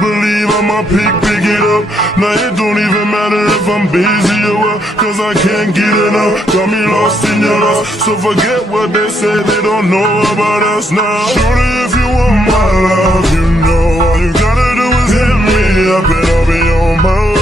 believe I'm a pick, pick it up. Now it don't even matter if I'm busy or what Cause I can't get enough Got me lost in your lust So forget what they say, they don't know about us now. Surely if you want my love, you know All you gotta do is hit me up and I'll be on my way